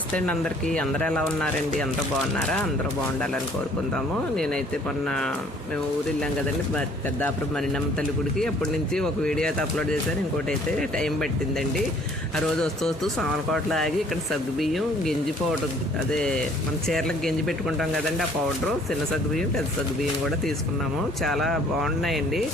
నమస్తే అండి అందరికీ అందరూ ఎలా ఉన్నారండి? అందరూ బాగున్నారా? అందరూ బాగుండాలని కోరుకుందాము. నేనైతే మొన్న మేము ఊరు వెళ్ళాం కదండి మ- పెద్దాపురం మరినమ్మ తల్లి గుడికి. అప్పటి నుంచి ఒక వీడియో అయితే అప్లోడ్ చేశాను. ఇంకోటి అయితే టైం పట్టిందండి. ఆ రోజు వస్తూ వస్తూ సామలకోటలో ఆగి ఇక్కడ సగ్గు బియ్యం గెంజి పౌడర్ అదే మన చీరలకు గెంజి పెట్టుకుంటాం కదండి ఆ పౌడరు చిన్న సగ్గు బియ్యం పెద్ద సగ్గు బియ్యం కూడా తీసుకున్నాము. చాలా బాగున్నాయండి.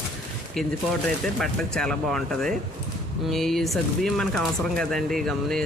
గెంజి పౌడర్ అయితే బట్టలకు చాలా బాగుంటుంది. ఈ సగ్గుబియ్యం మనకు అవసరం కదండి. గమ్ముని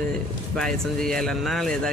పాయసం చేయాలన్నా లేదా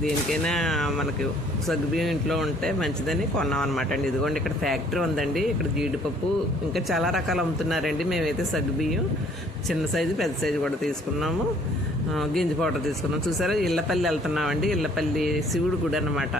దేనికైనా మనకి సగ్గుబియ్యం ఇంట్లో ఉంటే మంచిదని కొన్నాం అనమాట అండి. ఇదిగోండి ఇక్కడ ఫ్యాక్టరీ ఉందండి. ఇక్కడ జీడిపప్పు ఇంకా చాలా రకాలు అమ్ముతున్నారండి. మేమైతే సగ్గుబియ్యం చిన్న సైజు పెద్ద సైజు కూడా తీసుకున్నాము. గింజ పౌడర్ తీసుకున్నాం. చూసారా ఇళ్ళపల్లి వెళ్తున్నామండి. ఇళ్ళపల్లి శివుడు గుడి అనమాట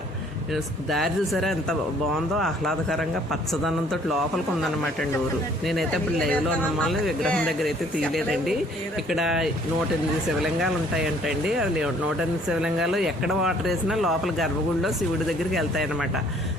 దారి చూసారా ఎంత బాగుందో? ఆహ్లాదకరంగా పచ్చదనంతో లోపలికి ఉందన్నమాట అండి ఊరు. నేనైతే ఇప్పుడు లైవ్లో ఉన్న వాళ్ళని విగ్రహం దగ్గర అయితే తీయలేదండి. ఇక్కడ నూట ఎనిమిది శివలింగాలు ఉంటాయంటండి. అవి నూట ఎనిమిది శివలింగాలు ఎక్కడ వాటర్ వేసినా లోపల గర్భగుడిలో శివుడి దగ్గరికి వెళ్తాయన్నమాట.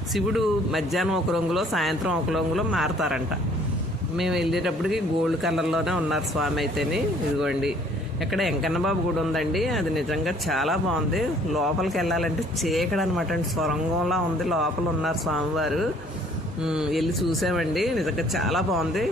శివుడు మధ్యాహ్నం ఒక రంగులో సాయంత్రం ఒక రంగులో మారతారంట. మేము వెళ్ళేటప్పటికి గోల్డ్ కలర్లోనే ఉన్నారు స్వామి అయితేని. ఇదిగోండి. ఇక్కడ వెంకన్న బాబు గుడి ఉందండి. అది నిజంగా చాలా బాగుంది. లోపలికి వెళ్ళాలంటే చీకడ అనమాట అండి. సొరంగంలా ఉంది. లోపల ఉన్నారు స్వామివారు. వెళ్ళి చూసామండి. నిజంగా చాలా బాగుంది.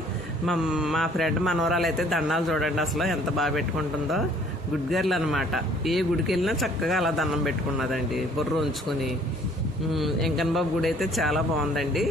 మా మా ఫ్రెండ్ మనవరాలు అయితే దండాలు చూడండి అసలు ఎంత బాగా పెట్టుకుంటుందో. గుడ్ గర్ల్ అనమాట ఏ గుడికి వెళ్ళినా చక్కగా అలా దండం పెట్టుకున్నదండి. బుర్ర ఉంచుకొని. వెంకన్నబాబు వెంకన్న బాబు గుడి అయితే చాలా బాగుందండి.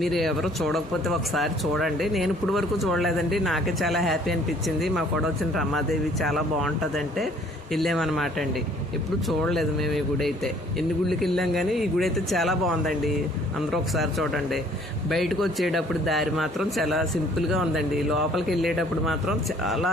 మీరు ఎవరు చూడకపోతే ఒకసారి చూడండి. నేను ఇప్పుడు వరకు చూడలేదండి. నాకే చాలా హ్యాపీ అనిపించింది. మా కూడా వచ్చిన రమాదేవి చాలా బాగుంటుందంటే వెళ్ళామన్నమాట అండి. ఎప్పుడు చూడలేదు మేము ఈ గుడి అయితే. ఎన్ని గుళ్ళకి వెళ్ళాం కానీ ఈ గుడి అయితే చాలా బాగుందండి. అందరూ ఒకసారి చూడండి. బయటకు వచ్చేటప్పుడు దారి మాత్రం చాలా సింపుల్గా ఉందండి. లోపలికి వెళ్ళేటప్పుడు మాత్రం చాలా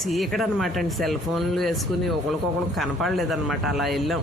చీకటి అనమాట అండి. సెల్ ఫోన్లు వేసుకుని ఒకరికొకరు కనపడలేదన్నమాట. అలా వెళ్ళాం.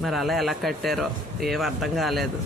మరి అలా ఎలా కట్టారో ఏం అర్థం కాలేదు.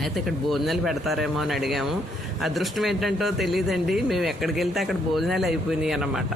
అయితే ఇక్కడ భోజనాలు పెడతారేమో అని అడిగాము. అదృష్టం ఏంటంటో తెలియదండి మేము ఎక్కడికి వెళ్తే అక్కడ భోజనాలు అయిపోయినాయి అన్నమాట.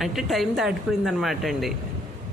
అంటే టైం దాటిపోయింది అనమాట అండి.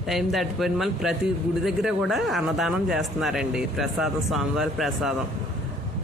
టైం దాటిపోయింది. మళ్ళీ ప్రతి గుడి దగ్గర కూడా అన్నదానం చేస్తున్నారండి. ప్రసాదం స్వామివారి ప్రసాదం.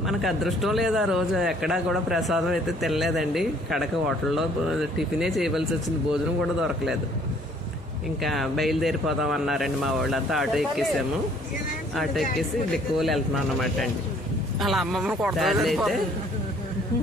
మనకు అదృష్టం లేదు ఆ రోజు. ఎక్కడా కూడా ప్రసాదం అయితే తినలేదండి. కడక హోటల్లో టిఫినే చేయవలసి వచ్చింది. భోజనం కూడా దొరకలేదు. ఇంకా బయలుదేరిపోదాం అన్నారండి మా వాళ్ళంతా. ఆటో ఎక్కేసాము. ఆటో ఎక్కేసి డెక్కువలు వెళ్తున్నాం అన్నమాట అండి. అలా అమ్మమ్మ అయితే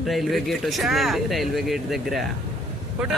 రైల్వే గేట్ వచ్చిందండి. రైల్వే గేట్ దగ్గర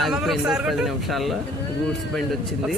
ఆగిపోయింది పది నిమిషాల్లో. గూడ్స్ బండి వచ్చింది.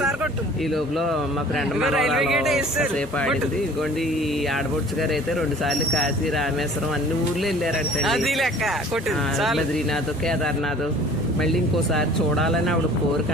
ఈ లోపల మా ఫ్రెండ్ సేపు ఆడింది. ఇంకోండి ఈ గారు అయితే రెండు సార్లు కాశీ రామేశ్వరం అన్ని ఊర్లు ఆ, బద్రీనాథ్ కేదార్నాథ్. మళ్ళీ ఇంకోసారి చూడాలని ఆవిడ కోరిక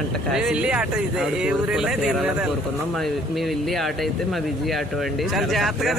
మీద కోరుకుందాం మేము వెళ్ళి ఆటో అయితే మా విజయ్ ఆటో అండి. జాగ్రత్తగా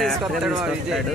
తీసుకొస్తాడు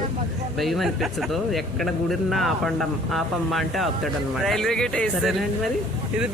భయం అనిపించదు. ఎక్కడ గుడిన్నా ఆపండ ఆపమ్మ అంటే ఆపుతాడు అనమాట రైల్వే గేట్ వేస్తారు సరేనండి మరి? ఇది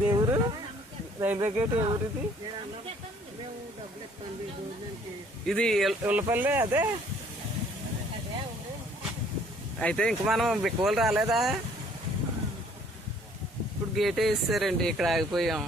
దేవుడు రైల్వే గేట్ ఊరు ఇది? ఇది ఉల్- ఉల్లపల్లి అదే? అయితే ఇంక మనం బిక్కవలు రాలేదా? ఇప్పుడు గేట్ వేస్తారండి ఇక్కడ ఆగిపోయాం.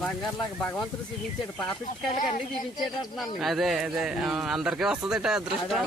బంగారులాగా భగవంతుడు చూపించాడు పాపిష్టికాయలకి అన్ని చూపించాడు అంటున్నాను నేను. అదే అదే. అందరికీ వస్తుందట అదృష్టం.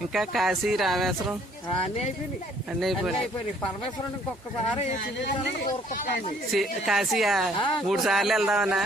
ఇంకా కాశీ రామేశ్వరం. అన్ని అయిపోయినాయి. అన్ని అన్ని అయిపోయినాయి. అయిపోయినాయి. పరమేశ్వరుడు ఇంకొకసారి చూపించాలని కోరుకుంటాను సి- కాశీయా మూడు సార్లు వెళ్దామనా?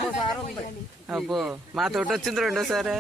అబ్బో మా తోటి వచ్చింది రెండోసారి.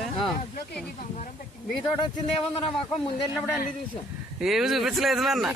మీతో వచ్చింది ఏముంది నా మాకు ముందు వెళ్ళినప్పుడు అన్ని చూసాం. ఏమి చూపించలేదు నాన్న.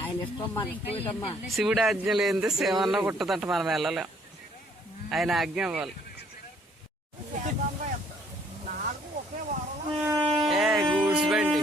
ఆయన ఇష్టం మన శివుడి ఆజ్ఞ లేనిది సేవన్న కుట్టదంట మనం వెళ్ళలేం. ఆయన ఆజ్ఞ ఇవ్వాలి. ఏ గూడ్స్ బండి.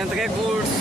ఎంతకే గూడ్స్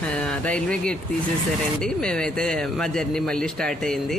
ఆ, రైల్వే గేట్ తీసేసారండి. మేమైతే మా జర్నీ మళ్ళీ స్టార్ట్ అయింది.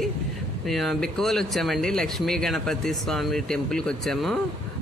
మేము బిక్కవలు వచ్చామండి. లక్ష్మీ గణపతి స్వామి టెంపుల్కి వచ్చాము.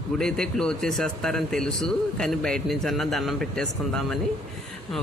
గుడి అయితే క్లోజ్ చేసేస్తారని తెలుసు కానీ బయట నుంచి అన్న దండం పెట్టేసుకుందామని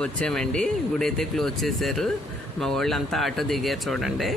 వచ్చామండి. గుడి అయితే క్లోజ్ చేశారు. మా వాళ్ళంతా ఆటో దిగారు చూడండి.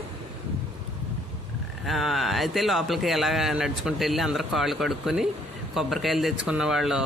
అయితే లోపలికి ఎలా నడుచుకుంటూ వెళ్ళి అందరూ కాళ్ళు కడుక్కొని కొబ్బరికాయలు తెచ్చుకున్న వాళ్ళు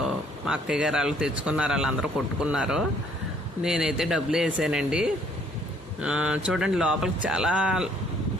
మా అక్కయ్య గారు వాళ్ళు తెచ్చుకున్నారు వాళ్ళందరూ కొట్టుకున్నారు. నేనైతే డబ్బులు వేసానండి. చూడండి లోపలికి చాలా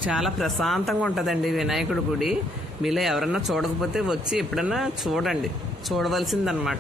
చాలా ప్రశాంతంగా ఉంటుందండి వినాయకుడి గుడి. మీలో ఎవరన్నా చూడకపోతే వచ్చి ఎప్పుడన్నా చూడండి. చూడవలసిందనమాట.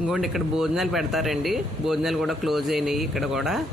ఇంకోండి ఇక్కడ భోజనాలు పెడతారండి. భోజనాలు కూడా క్లోజ్ అయినాయి ఇక్కడ కూడా.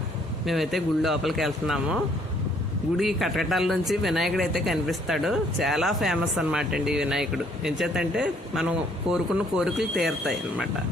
మేమైతే గుడి లోపలికి వెళ్తున్నాము. గుడి కటకటాల నుంచి వినాయకుడు అయితే కనిపిస్తాడు. చాలా ఫేమస్ అనమాట అండి ఈ వినాయకుడు. ఎంచేతంటే మనం కోరుకున్న కోరికలు తీరుతాయి అన్నమాట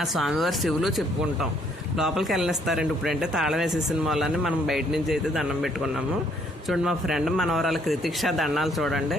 ఆ స్వామివారి శివులు చెప్పుకుంటాం. లోపలికి వెళ్ళనిస్తారండి ఇప్పుడంటే తాళం వేసేసిన మూలాన్ని మనం బయట నుంచి అయితే దండం పెట్టుకున్నాము. చూడండి మా ఫ్రెండ్ మనవరాల కృతిక్ష దండాలు చూడండి.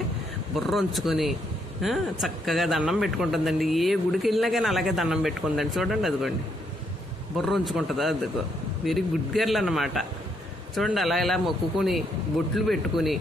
బుర్ర ఉంచుకొని చక్కగా దండం పెట్టుకుంటుందండి. ఏ గుడికి వెళ్ళినా కానీ అలాగే దండం పెట్టుకుందండి. చూడండి అదిగోండి. బుర్ర ఉంచుకుంటుంది అదిగో. వెరీ గుడ్ గర్ల్ అన్నమాట. చూడండి అలా ఇలా మొక్కుకుని బొట్లు పెట్టుకుని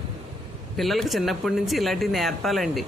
పిల్లలకి చిన్నప్పటి నుంచి ఇలాంటివి నేర్పాలండి.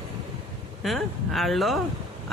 వాళ్ళు వాళ్ళలో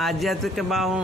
ఆధ్యాత్మిక భావం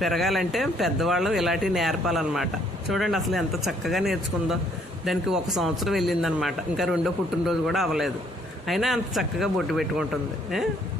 పెరగాలంటే పెద్దవాళ్ళు ఇలాంటివి నేర్పాలన్నమాట. చూడండి అసలు ఎంత చక్కగా నేర్చుకుందో. దానికి ఒక సంవత్సరం వెళ్ళిందనమాట ఇంకా రెండో పుట్టినరోజు కూడా అవ్వలేదు. అయినా అంత చక్కగా బొట్టు పెట్టుకుంటుంది.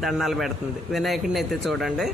దండాలు పెడుతుంది. వినాయకుడిని అయితే చూడండి.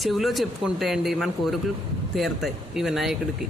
చెవిలో చెప్పుకుంటే అండి మన కోరికలు తీరుతాయి ఈ వినాయకుడికి.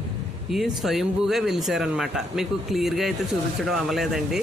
ఈ స్వయంభూగా వెలిసారనమాట మీకు క్లియర్గా అయితే చూపించడం అవ్వలేదండి.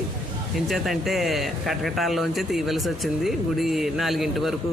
ఎంచేతంటే కటకటాల్లోంచి తీయవలసి వచ్చింది గుడి నాలుగింటి వరకు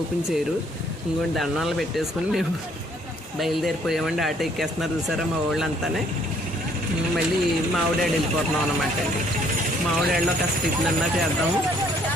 ఓపెన్ చేయరు. ఇంకోటి దండాలు పెట్టేసుకుని మేము బయలుదేరిపోయామండి ఆటో ఎక్కేస్తున్నారు చూసారా మా వాళ్ళంతానే మళ్ళీ మావిడాడు వెళ్ళిపోతున్నాం అనమాట అండి. మామిడాడులో కాస్త టిఫిన్ అన్నా చేద్దాము.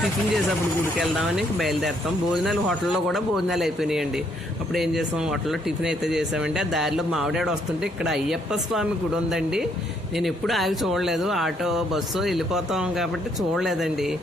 టిఫిన్ చేసేప్పుడు గుడికి వెళ్దామని బయలుదేరుతాం. భోజనాలు హోటల్లో కూడా భోజనాలు అయిపోయినాయండి. అప్పుడు ఏం చేసాం హోటల్లో టిఫిన్ అయితే చేసామండి. ఆ దారిలో మావిడాడు వస్తుంటే ఇక్కడ అయ్యప్ప స్వామి గుడి ఉందండి. నేను ఎప్పుడు ఆగి చూడలేదు. ఆటో బస్సు వెళ్ళిపోతాం కాబట్టి చూడలేదండి.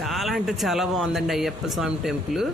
చాలా అంటే చాలా బాగుందండి అయ్యప్ప స్వామి టెంపుల్.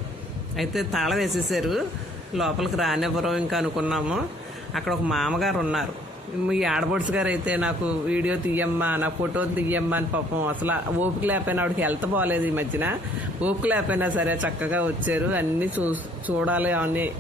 అయితే తాళం వేసేసారు. లోపలికి రానివ్వరు ఇంకా అనుకున్నాము. అక్కడ ఒక మామగారు ఉన్నారు. మీ ఆడబొడుసు గారు అయితే నాకు వీడియో తీయమ్మా నా ఫోటో తీయమ్మా అని పాపం అసలు ఓపిక లేకపోయినా ఆవిడకి హెల్త్ బాగాలేదు ఈ మధ్యన. ఓపిక లేకపోయినా సరే చక్కగా వచ్చారు. అన్నీ చూ చూడాలి అని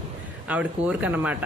ఆవిడ కోరిక అన్నమాట.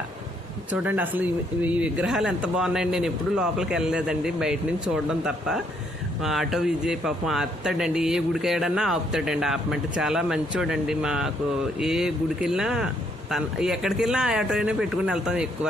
చూడండి అసలు ఈ- విగ్రహాలు ఎంత బాగున్నాయండి. నేను ఎప్పుడు లోపలికి వెళ్ళలేదండి. బయట నుంచి చూడడం తప్ప. మా ఆటో విజయ్ పాపం ఆపుతాడండి. ఏ గుడికి వెళ్ళడన్నా ఆపుతాడండి. ఆపమంటే చాలా మంచోడండి మాకు. ఏ గుడికి వెళ్ళినా తన ఎక్కడికి వెళ్ళినా ఆ ఆటోనే పెట్టుకుని వెళ్తాం ఎక్కువ.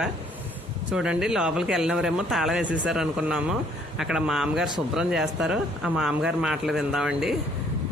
చూడండి లోపలికి వెళ్ళినవరేమో తాళం వేసేసారు అనుకున్నాము అక్కడ మామగారు శుభ్రం చేస్తారు. ఆ మామగారు మాటలు విందామండి.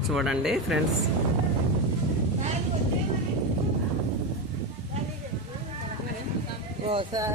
చూడండి ఫ్రెండ్స్.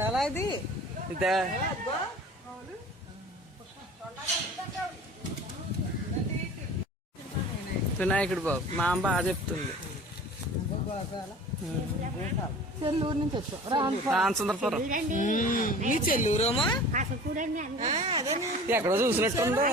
ఎలా ఇది? ఇదే. వినాయకుడు బాబు మా అమ్మ బాగా చెప్తుంది. చెల్లూరు నుంచి వచ్చాం ఈ చెల్లూరమ్మా ఎక్కడో చూసినట్టుందో?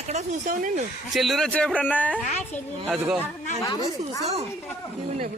ఎక్కడ చూసావు నేను చెల్లూరు వచ్చేప్పుడన్నా? అదిగో. చూసావు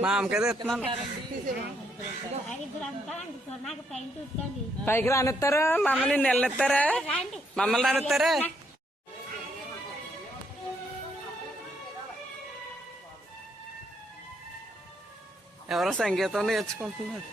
మా అమ్మకైతే ఎత్తున్నాను పైకి రానిస్తారా? మమ్మల్ని నిలనిస్తారా మమ్మల్ని రానిస్తారా? ఎవరో సంగీతం నేర్చుకుంటున్నారు.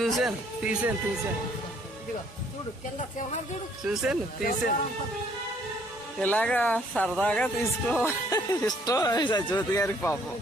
చూశాను. తీసాను తీసాను చూశాను తీసాను ఇలాగా సరదాగా తీసుకో. ఇష్టం సజ్జోతి గారికి పాపం.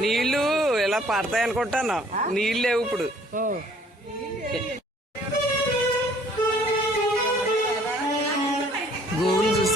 నీళ్ళు ఇలా పడతాయి అనుకుంటాను నీళ్ళు లేవు ఇప్పుడు.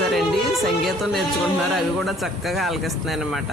చూసారండి. సంగీతం నేర్చుకుంటున్నారు. అవి కూడా చక్కగా ఆలకిస్తున్నాయి అన్నమాట.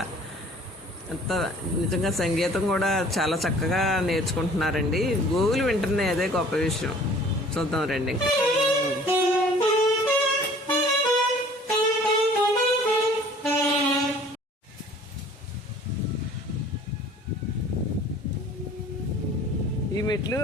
అంత నిజంగా సంగీతం కూడా చాలా చక్కగా నేర్చుకుంటున్నారండి. గోవులు వింటున్నాయి అదే గొప్ప విషయం. చూద్దాం రండి. ఇంకా ఈ మెట్లు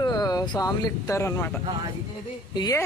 స్వాములు ఎక్కుతారు అనమాట ఇయే.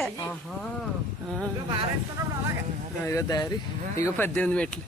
ఇగో దారి. ఇగో పద్దెనిమిది మెట్లు.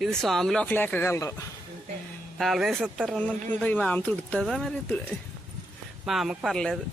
ఇది స్వాములు ఒకళ్ళు ఎక్కగలరు. తాళం వేసేస్తారు అన్నట్టు ఈ మామ తుడుతుందా మరి? మా అమ్మకి పర్లేదు.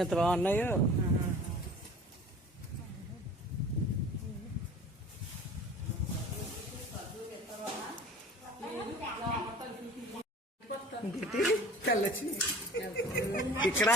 ఎంత బాగున్నాయో ఇక్కడ.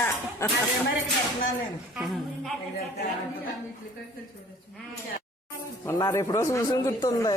ఉన్నారు ఎప్పుడో చూసి గుర్తుంది.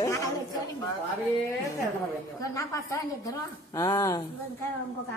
ఇంకొక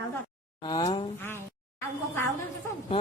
ఆవిడ ఆ, ఇంకొక ఆవిడ ఉంటుంది. ఆ.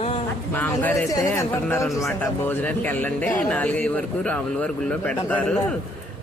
మా అమ్మగారు అయితే అంటున్నారు అనమాట భోజనానికి వెళ్ళండి నాలుగైదు వరకు రాముల వారి గుళ్ళో పెడతారు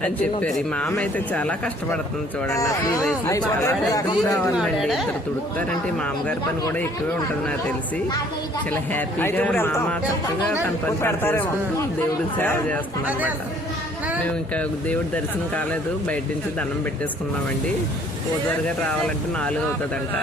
అని చెప్పారు. ఈ మామ అయితే చాలా కష్టపడుతుంది చూడండి అసలు ఈ వయసులో చాలా పెద్దగా రావాలండి. ఇద్దరు తుడుతారంటే మా అమ్మగారి పని కూడా ఎక్కువే ఉంటుంది నాకు తెలిసి. చాలా హ్యాపీగా మామ చక్కగా తన పని పెడతారేసుకుంటూ దేవుడికి సేవ చేస్తుంది అనమాట మేము ఇంకా దేవుడి దర్శనం కాలేదు. బయట నుంచి దండం పెట్టేసుకున్నామండి. పూజారి రావాలంటే నాలుగు అవుతుందంట.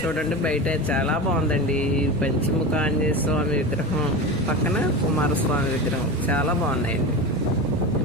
చూడండి బయట చాలా బాగుందండి. ఈ పంచముఖ ఆంజనేయ స్వామి విగ్రహం పక్కన కుమారస్వామి విగ్రహం చాలా బాగున్నాయండి.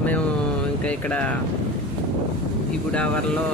మేము ఇంకా ఇక్కడ ఈ గుడావర్లో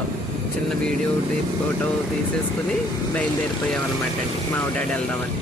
చిన్న వీడియో ఫోటో తీసేసుకుని బయలుదేరిపోయామన్నమాట అండి. మా డాడీ వెళ్దామని.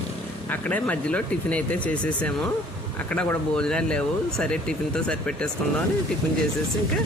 అక్కడే మధ్యలో టిఫిన్ అయితే చేసేసాము. అక్కడ కూడా భోజనాలు లేవు. సరే టిఫిన్తో సరిపెట్టేసుకుందాం అని టిఫిన్ చేసేసి ఇంకా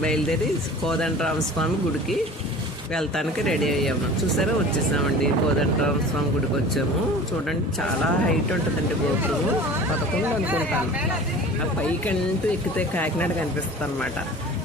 బయలుదేరి బయలుదేరి కోదండరామస్వామి గుడికి వెళ్తానికి రెడీ అయ్యాము. చూసారా వచ్చేసామండి. కోదండరామస్వామి గుడికి వచ్చాము. చూడండి చాలా హైట్ ఉంటుందండి గోపురము పదకొండు అనుకుంటాను. ఆ పైకంటూ ఎక్కితే కాకినాడ కనిపిస్తుంది అనమాట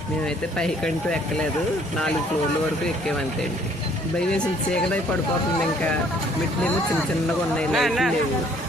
మేమైతే పైకంటూ ఎక్కలేదు. నాలుగు ఫ్లోర్ల వరకు ఎక్కేమంతే అండి. భయం వేసి చీకటై పడిపోతుంది ఇంకా. మెట్లేమో చిన్న చిన్నగా ఉన్నాయి. లైట్లు లేవు.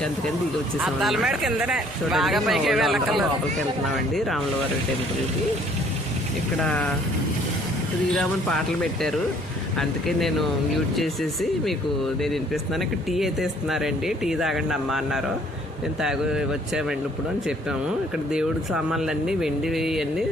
ఇంకా అందుకని దిగి వచ్చేసాం లోపలికి వెళ్తున్నామండి రాములవారి టెంపుల్కి. ఇక్కడ శ్రీరాముని పాటలు పెట్టారు. అందుకే నేను మ్యూట్ చేసేసి మీకు నేను వినిపిస్తున్నాను. ఇక్కడ టీ అయితే ఇస్తున్నారండి. టీ తాగండి అమ్మ అన్నారు. మేము తాగు వచ్చామండి ఇప్పుడు అని చెప్పాము. ఇక్కడ దేవుడి సామాన్లన్నీ వెండి అన్నీ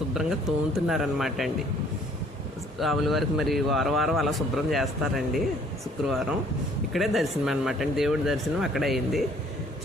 శుభ్రంగా తోముతున్నారనమాట అండి. రాముల వారికి మరి వారం వారం అలా శుభ్రం చేస్తారండి శుక్రవారం. ఇక్కడే దర్శనం అనమాట అండి. దేవుడి దర్శనం అక్కడ అయింది.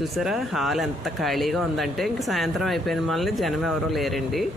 చూసారా? హాల్ ఎంత ఖాళీగా ఉందంటే ఇంక సాయంత్రం అయిపోయిన మనల్ని జనం ఎవరో లేరండి.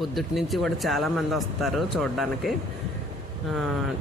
పొద్దుటి నుంచి కూడా చాలామంది వస్తారు చూడడానికి.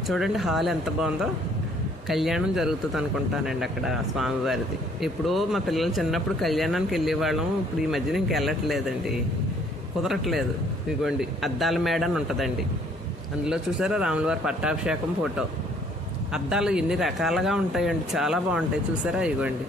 చూడండి హాల్ ఎంత బాగుందో. కళ్యాణం జరుగుతుంది అనుకుంటానండి అక్కడ స్వామివారిది. ఎప్పుడో మా పిల్లలు చిన్నప్పుడు కళ్యాణానికి వెళ్ళేవాళ్ళం. ఇప్పుడు ఈ మధ్యన ఇంక వెళ్ళట్లేదండి. కుదరట్లేదు. ఇదిగోండి అద్దాల మేడ అని ఉంటుందండి. అందులో చూసారా? రాములవారి పట్టాభిషేకం ఫోటో. అద్దాలు ఎన్ని రకాలుగా ఉంటాయండి? చాలా బాగుంటాయి. చూసారా? ఇవ్వండి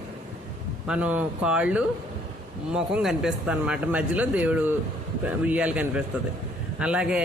మనం కాళ్ళు ముఖం కనిపిస్తుంది అనమాట మధ్యలో దేవుడు ఉయ్యాలు కనిపిస్తుంది. అలాగే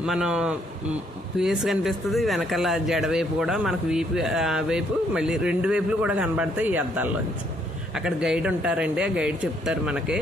మనం ఫేస్ కనిపిస్తుంది వెనకాల జడ వైపు కూడా మనకు వీపు ఆ, వైపు మళ్ళీ రెండు వైపులు కూడా కనబడతాయి ఈ అద్దాల్లోంచి. అక్కడ గైడ్ ఉంటారండి. ఆ గైడ్ చెప్తారు మనకి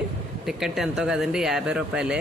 టికెట్ ఎంతో కదండి? యాభై రూపాయలే.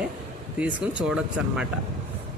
తీసుకుని చూడొచ్చు అనమాట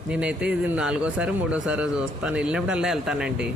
నేనైతే ఇది నాలుగోసారి మూడోసారి చూస్తాను. వెళ్ళినప్పుడల్లా వెళ్తానండి.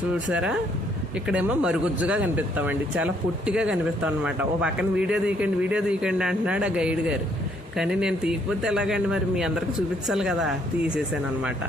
చూసారా? ఇక్కడేమో మరుగుజ్జుగా కనిపిస్తామండి. చాలా పొట్టిగా కనిపిస్తాం అనమాట ఓ పక్కన వీడియో తీయకండి వీడియో తీయకండి అంటున్నాడు ఆ గైడ్ గారు. కానీ నేను తీయకపోతే ఎలాగండి మరి? మీ అందరికి చూపించాలి కదా? తీసేసాను అనమాట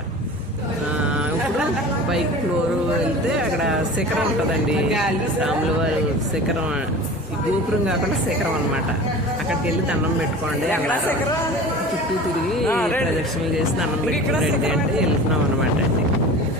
ఇప్పుడు బైక్ ఫ్లోర్ వెళ్తే అక్కడ శిఖరం ఉంటుందండి. రాముల వారి శిఖరం గోపురం కాకుండా శిఖరం అనమాట అక్కడికి వెళ్ళి దండం పెట్టుకోండి. అక్కడ చుట్టూ తిరిగి ప్రదక్షిణలు చేసి దండం పెట్టుకోండి అంటే వెళ్తున్నాం అనమాట అండి.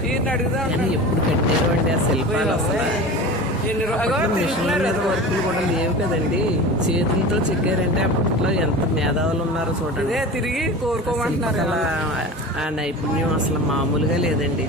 ఈయన అడుగుదాం కానీ ఎప్పుడు కట్టారు అండి ఆ శిల్పాలు అసలు? మిషన్ల మీద వర్కులు కూడా లేవు కదండి. చేతులతో చెక్కారంటే అప్పట్లో ఎంత మేధావులు ఉన్నారో చూడండి. తిరిగి కోరుకోమంటున్నారు శిల్పకళ ఆ నైపుణ్యం అసలు మామూలుగా లేదండి.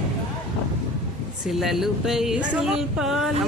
శిలలుపై శిల్పాలు.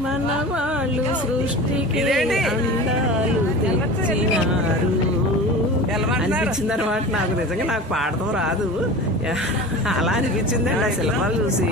మన వాళ్ళు సృష్టికి అనిపించింది అనమాట నాకు నిజంగా నాకు పాడటం రాదు. అలా అనిపించిందండి. ఆ శిల్పాలు చూసి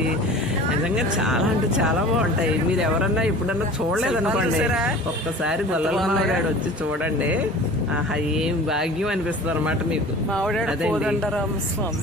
నిజంగా చాలా అంటే చాలా బాగుంటాయి. మీరు ఎవరన్నా ఎప్పుడన్నా చూడలేదు అనుకోండి. చూసారా? ఒక్కసారి గొల్లమావిడాడు వచ్చి చూడండి. ఆహా ఏం భాగ్యం అనిపిస్తుంది అనమాట మీకు.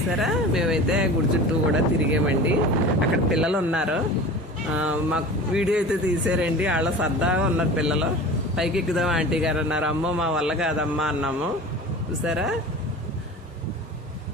సరే మేమైతే గుడి చుట్టూ కూడా తిరిగామండి. అక్కడ పిల్లలు ఉన్నారు. మాకు వీడియో అయితే తీసారండి. వాళ్ళ సరదాగా ఉన్నారు పిల్లలు. పైకి ఎక్కుదాం ఆంటీ గారు అన్నారు. అమ్మో మా వల్ల కాదమ్మా అన్నాము. చూసారా?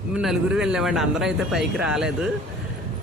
మేము నలుగురు వెళ్ళామండి అందరూ అయితే పైకి రాలేదు.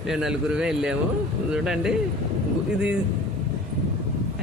మేము నలుగురు వెళ్ళాము. చూడండి. ఇది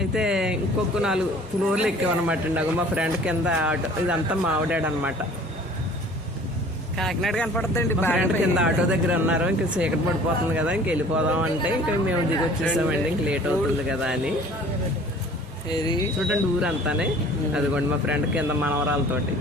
అయితే ఇంకొక నాలుగు ఫ్లోర్లు ఎక్కామన్నమాట అండి. మా ఫ్రెండ్ కింద ఆటో ఇదంతా మావిడాడు అనమాట కాకినాడ కనపడుతుందండి ఫ్రెండ్ కింద ఆటో దగ్గర ఉన్నారు. ఇంకా చీకటి పడిపోతుంది కదా ఇంక వెళ్ళిపోదాం అంటే ఇంకా మేము దిగి వచ్చేసామండి ఇంక లేట్ అవుతుంది కదా అని. చూడండి ఊరు అంతానే అదిగోండి మా ఫ్రెండ్ కింద మనవరాలతోటి.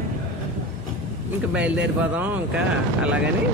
ఇంకా బయలుదేరిపోదాం ఇంకా అలాగని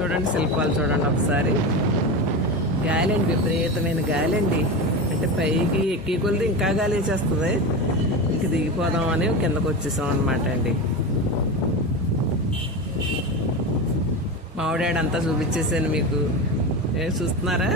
చూడండి శిల్పాలు చూడండి ఒకసారి. గాలండి విపరీతమైన గాలండి. అంటే పైకి ఎక్కి కొలిది ఇంకా గాలి వేసేస్తుంది. ఇంక దిగిపోదాం అని కిందకు వచ్చేసాం అనమాట అండి. మావిడాడు అంతా చూపించేసాను మీకు. ఏం చూస్తున్నారా?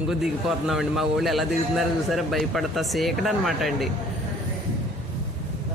ఇంకో దిగిపోతున్నామండి. మా ఊళ్ళు ఎలా దిగుతున్నారో చూసారా? భయపడతా సేకడు అనమాట అండి.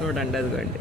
చూడండి అదిగోండి.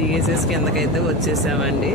దిగేసేసి కిందకైతే వచ్చేసామండి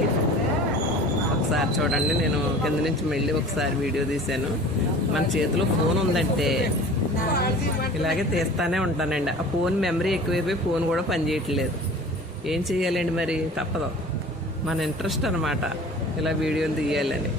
ఒకసారి చూడండి నేను కింద నుంచి మళ్ళీ ఒకసారి వీడియో తీశాను. మన చేతిలో ఫోన్ ఉందంటే ఇలాగే తీస్తానే ఉంటానండి. ఆ ఫోన్ మెమరీ ఎక్కువైపోయి ఫోన్ కూడా పనిచేయట్లేదు. ఏం చేయాలండి మరి? తప్పదు. మన ఇంట్రెస్ట్ అనమాట ఇలా వీడియోలు తీయాలని.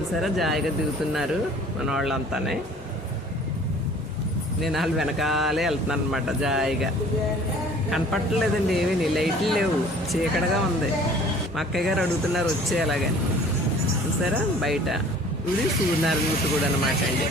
చూసారా? జాయిగా దిగుతున్నారు మన వాళ్ళంతానే. నేను వాళ్ళు వెనకాలే వెళ్తున్నాను అనమాట జాయిగా. కనపట్టలేదండి ఏమీ లైట్లు లేవు. చీకటిగా ఉంది. మా అక్కయ్య గారు అడుగుతున్నారు వచ్చే అలాగని చూసారా? బయట. ఇది సూర్యనారాయణ ముట్టు కూడా అనమాట అండి.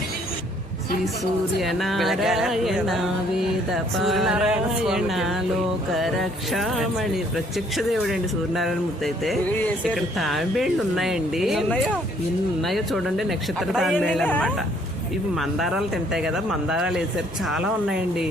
శ్రీ సూర్యనారాయణ వేద పారాయణ లోక రక్షామణి. ప్రత్యక్ష దేవుడు అండి సూర్యనారాయణ మూర్తి అయితే. ఇక్కడ తాంబేళ్ళు ఉన్నాయండి. ఎన్ని ఉన్నాయో? చూడండి నక్షత్ర తాంబేళ్ళు అనమాట ఇవి మందారాలు తింటాయి కదా మందారాలు వేసారు చాలా ఉన్నాయండి.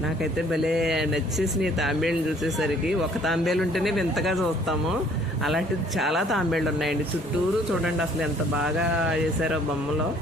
నాకైతే భలే నచ్చేసినాయి తాంబేళ్ళు చూసేసరికి. ఒక తాంబేలు ఉంటేనే వింతగా చూస్తాము. అలాంటిది చాలా తాంబేళ్ళు ఉన్నాయండి. చుట్టూరు చూడండి అసలు ఎంత బాగా చేశారో బొమ్మలో.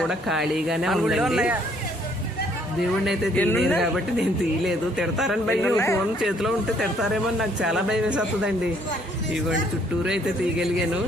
కూడా ఖాళీగానే ఉందండి. దేవుడిని అయితే తీయలేదు కాబట్టి నేను తీయలేదు. తిడతారని భయం ఫోన్ చేతిలో ఉంటే తిడతారేమో నాకు చాలా భయం వేసేస్తుందండి ఇవ్వండి చుట్టూరు అయితే తీయగలిగాను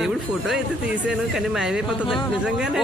దేవుడి ఫోటో అయితే తీసాను కానీ మాయమైపోతుంది. నిజంగానే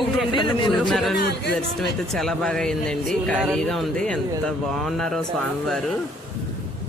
దర్శనం అయితే చాలా బాగా అయిందండి. ఖాళీగా ఉంది. ఎంత బాగున్నారో స్వామివారు.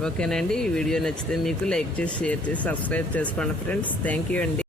ఓకేనండి ఈ వీడియో నచ్చితే మీకు లైక్ చేసి షేర్ చేసి సబ్స్క్రైబ్ చేసుకోండి ఫ్రెండ్స్. థ్యాంక్ యూ అండి.